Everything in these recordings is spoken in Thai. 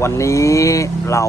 วันนี้เรา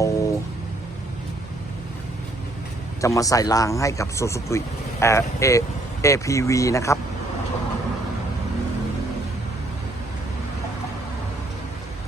จะมาใส่รางให้กับ Suzuki เอ่อ A- APV นะครับ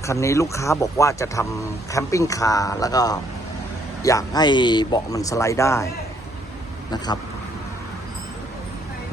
คันนี้ลูกค้าบอกว่าจะทำแคมปิ้งคาร์แล้วก็อยากให้เบาะมันสไลด์ได้นะครับ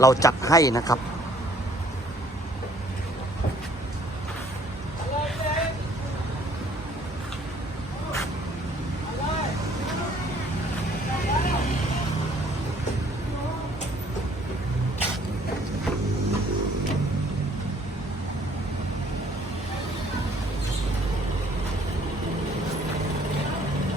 เราจัดให้นะครับ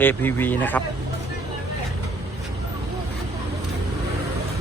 APV นะครับ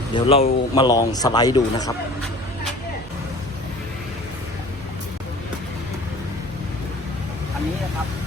เดี๋ยวเรามาลองสไลด์ดูนะครับอันนี้นะครับ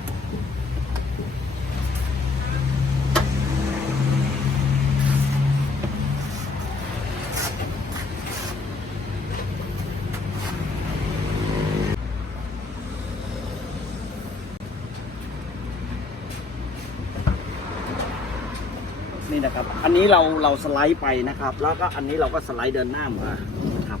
นี่นะครับ อันนี้เราเราสไลด์ไปนะครับ แล้วก็อันนี้เราก็สไลด์เดินหน้ามานะครับ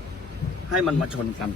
ให้มันมาชนกัน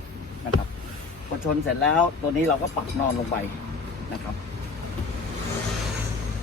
นะครับพอชนเสร็จแล้วตัวนี้เราก็ปักนอนลงไปนะครับ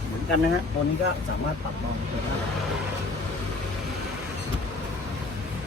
เหมือนกันนะฮะตัวนี้ก็สามารถปรับนอนไปได้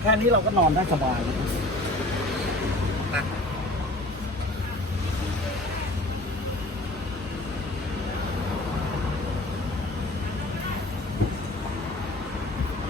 แค่นี้เราก็นอนได้สบายนะครับ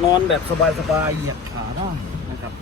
นอนแบบสบายๆเหยียดขาได้นะครับ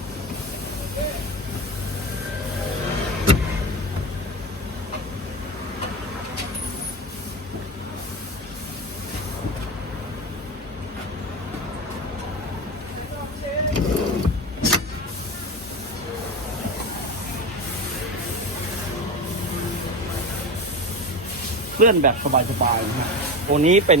เลื่อนแบบสบายๆนะฮะตัวนี้เป็น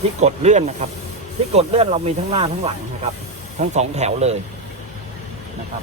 ที่กดเลื่อนนะครับ ที่กดเลื่อนเรามีทั้งหน้าทั้งหลังนะครับ ทั้งสองแถวเลยนะครับ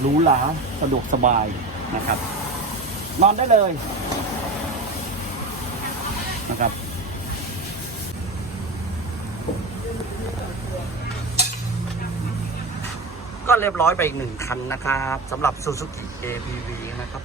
หรูหราสะดวกสบายนะครับ นอนได้เลยนะครับก็เรียบร้อยไปอีกหนึ่งคันนะครับสำหรับ Suzuki APV นะครับ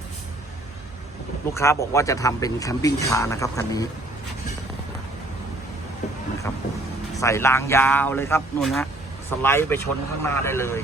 ลูกค้าบอกว่าจะทำเป็นแคมปิ้งคาร์นะครับคันนี้นะครับ ใส่รางยาวเลยครับนู่นฮะสไลด์ไปชนข้างหน้าได้เลย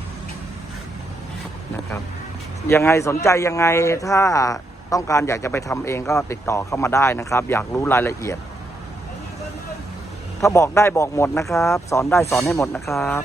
นะครับ ยังไงสนใจยังไงถ้าต้องการอยากจะไปทำเองก็ติดต่อเข้ามาได้นะครับ อยากรู้รายละเอียด ถ้าบอกได้บอกหมดนะครับ สอนได้สอนให้หมดนะครับ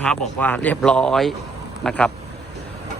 ค้าบอกว่าเรียบร้อยนะครับ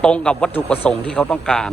ตรงกับวัตถุประสงค์ที่เขาต้องการ